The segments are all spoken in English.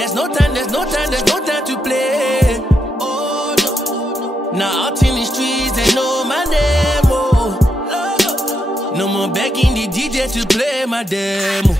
There's no time, there's no time, there's no time to play. Oh no. No. Now out in the streets, they know my name. Oh. No more begging the DJ to play my demo.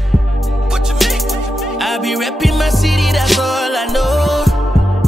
What you mean? I be repping my city, that's all I know.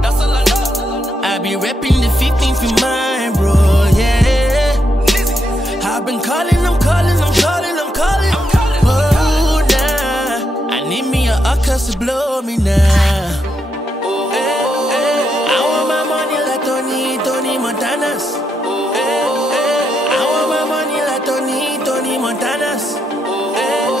That's all I know. I be repping the 15th in mine, bro, yeah. I've been calling, I'm calling, I'm calling, I'm calling. Oh, nah. I need me a to blow me now.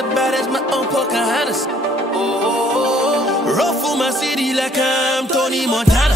A badass, a my own Pocahontas. Rough for my city like I'm Tony Montana.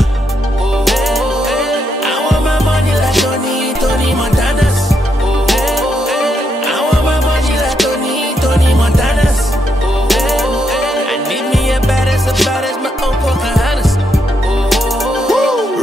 I want my money like Tony, Tony Montanas. I want my money like Tony, Tony Montanas. I need me a badass, a badass, my own Pocahontas.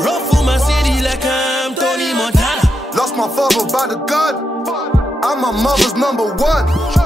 Rough for my city like I'm Tony Montana. Lost my father by the gun. I'm my mother's number one.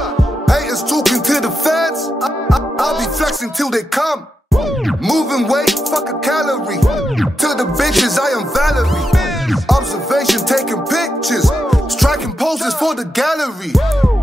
Haters talking to the feds. I, I, I'll be flexing till they come. Moving weight, fuck a calorie. To the bitches, I am Valerie. Observation, taking pictures. Striking poses for the gallery.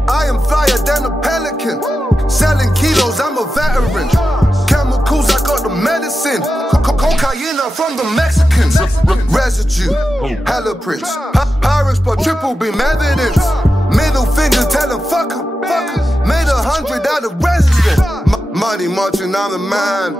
I am flyer than a pelican. Selling kilos, I'm a veteran. Chemicals, I got the medicine. Co- co- Cocaine from the Mexicans. Residue, hella prints. Pirates, but triple beam evidence. Middle finger, tell tell 'em fuck 'em. Fuck. A hundred resident. Money marching, I'm the man.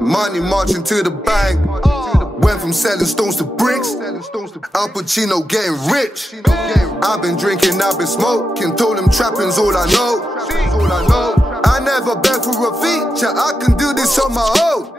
Money marching to the bank. Went from selling stones to bricks. Al Pacino getting rich. I've been drinking, I've been smoking. Told them trapping's all I know. All I know. I never begged for a feature. I can do this on my own.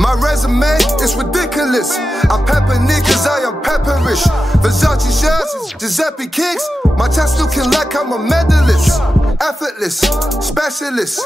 My resume is ridiculous. I pepper niggas, I am pepperish. Versace shirts, Giuseppe kicks. My chest looking like I'm a medalist. Effortless, specialist.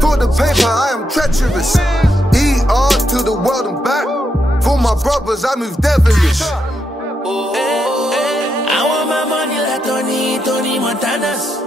For the paper, I am treacherous. ER to the world and back. For my brothers, I move devilish. I want my money like Tony, Tony Montanas.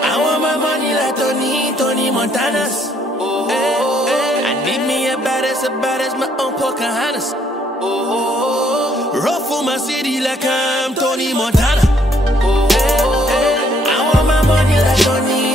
I want my money like Tony, Tony Montanas. I need me a badass, a badass, my own Pocahontas. Rough for my city like I'm Tony Montana. I want my money like Tony,